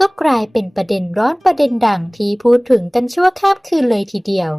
ก็กลายเป็นประเด็นร้อนประเด็นดังที่พูดถึงกันชั่วข้ามคืนเลยทีเดียว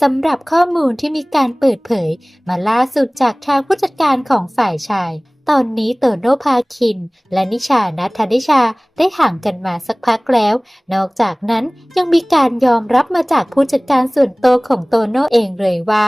สำหรับข้อมูลที่มีการเปิดเผย มาล่าสุดจากทางผู้จัดการของฝ่ายชาย ตอนนี้โตโนภาคิน และนิชานัทธนิชาได้ห่างกันมาสักพักแล้ว นอกจากนั้นยังมีการยอมรับมาจากผู้จัดการส่วนตัวของโตโน่เองเลยว่า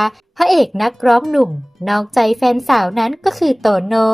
ระเอกนักร้องหนุ่ม นอกใจแฟนสาวนั้นก็คือโตโน่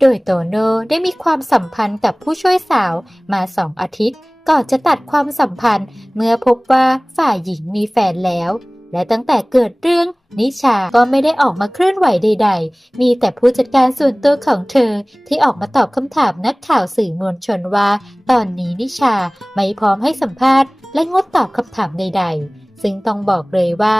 โดยโตโน่ได้มีความสัมพันธ์กับผู้ช่วยสาวมาสองอาทิตย์ ก่อนจะตัดความสัมพันธ์เมื่อพบว่าฝ่ายหญิงมีแฟนแล้ว และตั้งแต่เกิดเรื่องนิชาก็ไม่ได้ออกมาเคลื่อนไหวใด ๆ มีแต่ผู้จัดการส่วนตัวของเธอ ที่ออกมาตอบคำถามนักข่าวสื่อมวลชนว่า ตอนนี้นิชาไม่พร้อมให้สัมภาษณ์ และงดตอบคำถามใด ๆ ซึ่งต้องบอกเลยว่า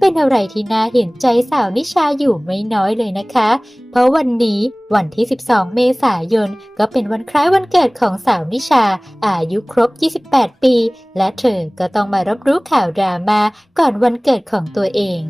เป็นอะไรที่น่าเห็นใจสาวนิชาอยู่ไม่น้อยเลยนะคะ เพราะวันนี้วันที่ 12 เมษายน ก็เป็นวันคล้ายวันเกิดของสาวนิชา อายุครบ 28 ปี และเธอก็ต้องมารับรู้ข่าวดราม่าก่อนวันเกิดของตัวเอง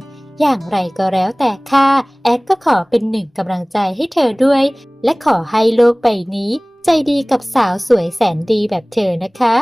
อย่างไรก็แล้วแต่ค่ะ แอดก็ขอเป็นหนึ่งกำลังใจให้เธอด้วย และขอให้โลกใบนี้ ใจดีกับสาวสวยแสนดีแบบเธอนะคะ